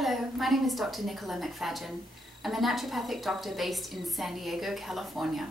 Hello, my name is Dr. Nicola McFadzean. I'm a naturopathic doctor based in San Diego, California.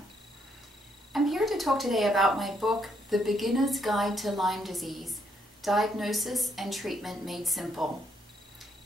I'm here to talk today about my book, The Beginner's Guide to Lyme Disease, Diagnosis and Treatment Made Simple.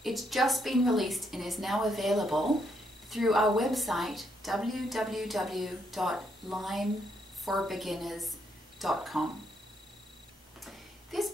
It's just been released and is now available through our website, www.lymeforbeginners.com.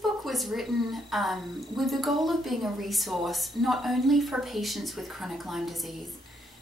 Book was written um, with the goal of being a resource not only for patients with chronic Lyme disease,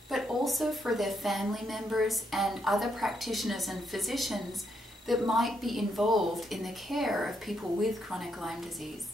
but also for their family members and other practitioners and physicians that might be involved in the care of people with chronic Lyme disease.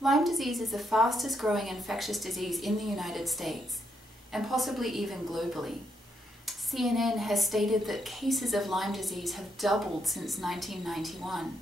Lyme disease is the fastest growing infectious disease in the United States and possibly even globally. CNN has stated that cases of Lyme disease have doubled since 1991.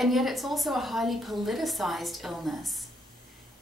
And yet it's also a highly politicized illness.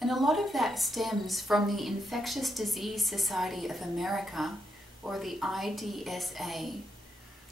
And a lot of that stems from the Infectious Disease Society of America, or the IDSA,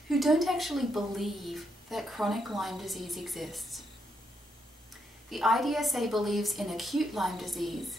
who don't actually believe that chronic Lyme disease exists. The IDSA believes in acute Lyme disease,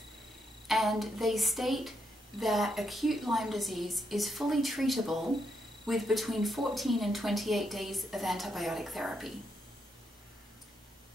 and they state that acute Lyme disease is fully treatable with between 14 and 28 days of antibiotic therapy.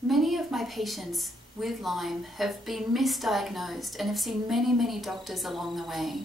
Many of my patients with Lyme have been misdiagnosed and have seen many, many doctors along the way.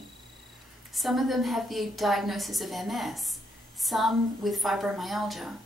Some of them have the diagnosis of MS, some with fibromyalgia.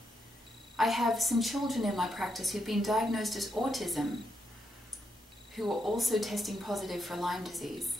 I have some children in my practice who've been diagnosed as autism who are also testing positive for Lyme disease.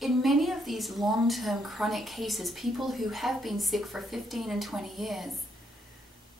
In many of these long-term chronic cases, people who have been sick for 15 and 20 years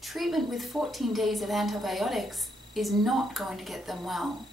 treatment with 14 days of antibiotics is not going to get them well.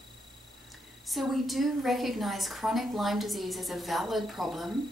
So we do recognize chronic Lyme disease as a valid problem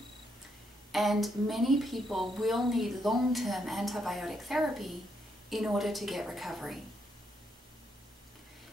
and many people will need long-term antibiotic therapy in order to get recovery.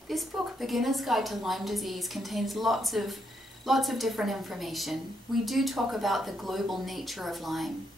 This book, Beginner's Guide to Lyme Disease, contains lots of, lots of different information. We do talk about the global nature of Lyme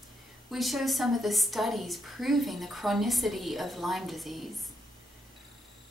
we show some of the studies proving the chronicity of Lyme disease.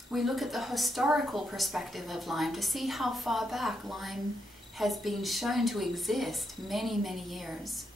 We look at the historical perspective of Lyme to see how far back Lyme has been shown to exist many, many years.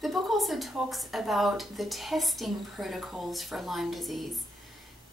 The book also talks about the testing protocols for Lyme disease.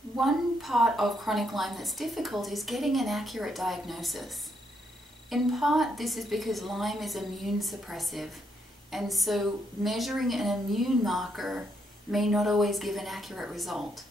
One part of chronic Lyme that's difficult is getting an accurate diagnosis. In part, this is because Lyme is immune suppressive and so measuring an immune marker may not always give an accurate result.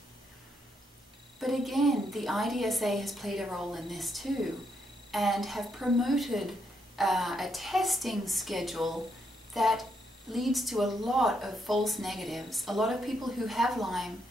But again, the IDSA has played a role in this too and have promoted uh, a testing schedule that leads to a lot of false negatives. A lot of people who have Lyme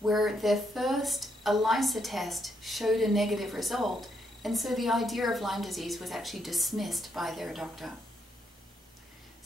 where their first ELISA test showed a negative result and so the idea of Lyme disease was actually dismissed by their doctor.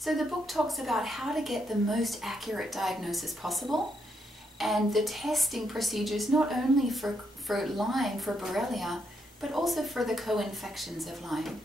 So the book talks about how to get the most accurate diagnosis possible and the testing procedures not only for, for Lyme, for Borrelia, but also for the co-infections of Lyme.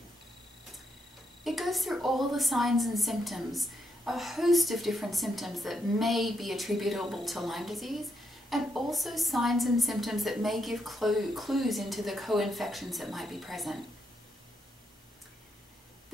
It goes through all the signs and symptoms, a host of different symptoms that may be attributable to Lyme disease, and also signs and symptoms that may give clues into the co-infections that might be present.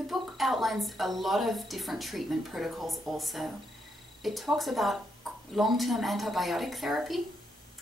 The book outlines a lot of different treatment protocols also. It talks about long-term antibiotic therapy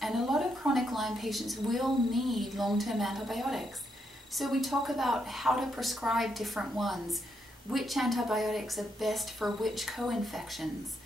and a lot of chronic Lyme patients will need long-term antibiotics. So we talk about how to prescribe different ones, which antibiotics are best for which co-infections,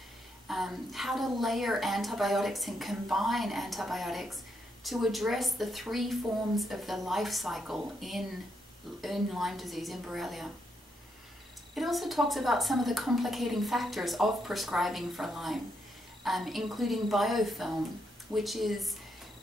um, how to layer antibiotics and combine antibiotics to address the three forms of the life cycle in, in Lyme disease, in Borrelia. It also talks about some of the complicating factors of prescribing for Lyme, um, including biofilm, which is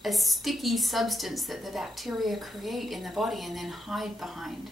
a sticky substance that the bacteria create in the body and then hide behind.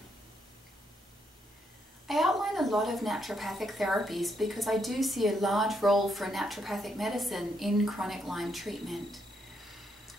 I outline a lot of naturopathic therapies because I do see a large role for naturopathic medicine in chronic Lyme treatment.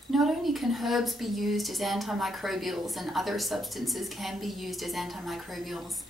Not only can herbs be used as antimicrobials and other substances can be used as antimicrobials,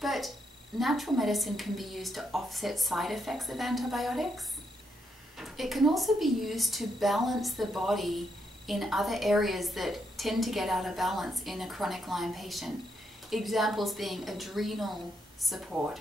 but natural medicine can be used to offset side effects of antibiotics. It can also be used to balance the body in other areas that tend to get out of balance in a chronic Lyme patient. Examples being adrenal support,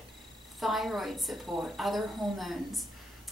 thyroid support, other hormones.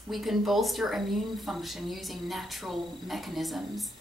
We can bolster immune function using natural mechanisms.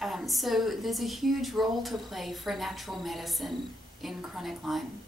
Um, so there's a huge role to play for natural medicine in chronic Lyme.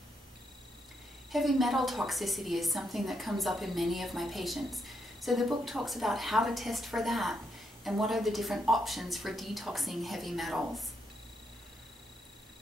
Heavy metal toxicity is something that comes up in many of my patients. So the book talks about how to test for that and what are the different options for detoxing heavy metals.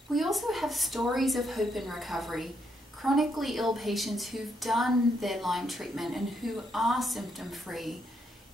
We also have stories of hope and recovery, chronically ill patients who've done their Lyme treatment and who are symptom free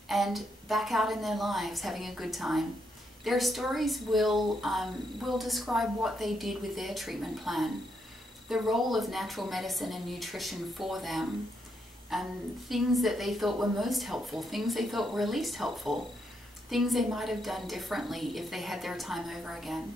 and back out in their lives having a good time. Their stories will, um, will describe what they did with their treatment plan, the role of natural medicine and nutrition for them, and things that they thought were most helpful, things they thought were least helpful, things they might have done differently if they had their time over again.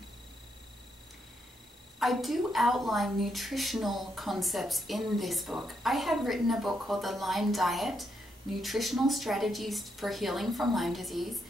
I do outline nutritional concepts in this book. I had written a book called The Lyme Diet, Nutritional Strategies for Healing from Lyme Disease,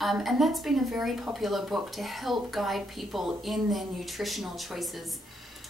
um, and that's been a very popular book to help guide people in their nutritional choices.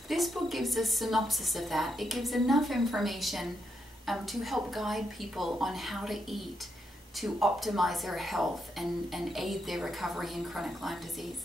This book gives a synopsis of that. It gives enough information um, to help guide people on how to eat to optimize their health and, and aid their recovery in chronic Lyme disease.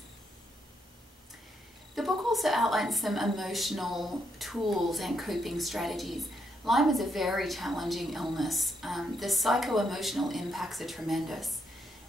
The book also outlines some emotional tools and coping strategies. Lyme is a very challenging illness. Um, the psycho-emotional impacts are tremendous.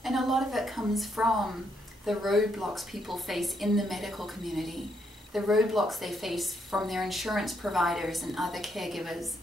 And a lot of it comes from the roadblocks people face in the medical community, the roadblocks they face from their insurance providers and other caregivers,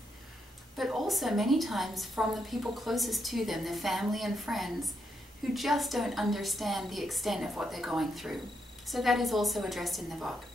but also many times from the people closest to them, their family and friends, who just don't understand the extent of what they're going through. So that is also addressed in the book.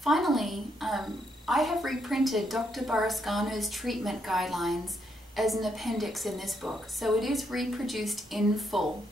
Finally, um, I have reprinted Dr. Burrascano's treatment guidelines as an appendix in this book, so it is reproduced in full.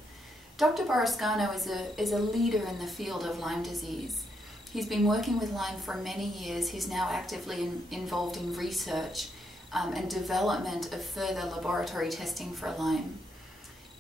Dr. Barascano is a, is a leader in the field of Lyme disease. He's been working with Lyme for many years. He's now actively in, involved in research um, and development of further laboratory testing for Lyme.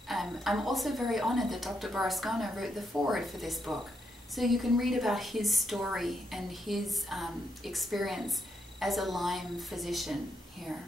Um, I'm also very honoured that Dr. Burrascano wrote the foreword for this book, so you can read about his story and his um, experience as a Lyme physician here.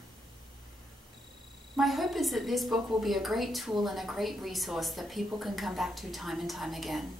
My hope is that this book will be a great tool and a great resource that people can come back to time and time again.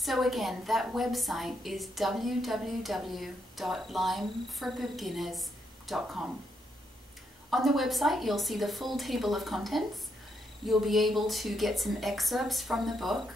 So again, that website is www.lymeforbeginners.com. On the website, you'll see the full table of contents. You'll be able to get some excerpts from the book.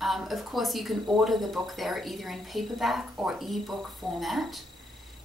Um, of course, you can order the book there either in paperback or ebook format.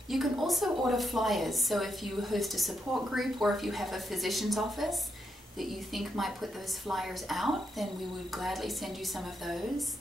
You can also order flyers, so if you host a support group or if you have a physician's office that you think might put those flyers out, then we would gladly send you some of those.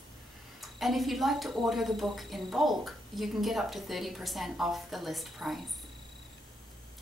And if you'd like to order the book in bulk, you can get up to 30% off the list price.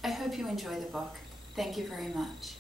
I hope you enjoy the book. Thank you very much.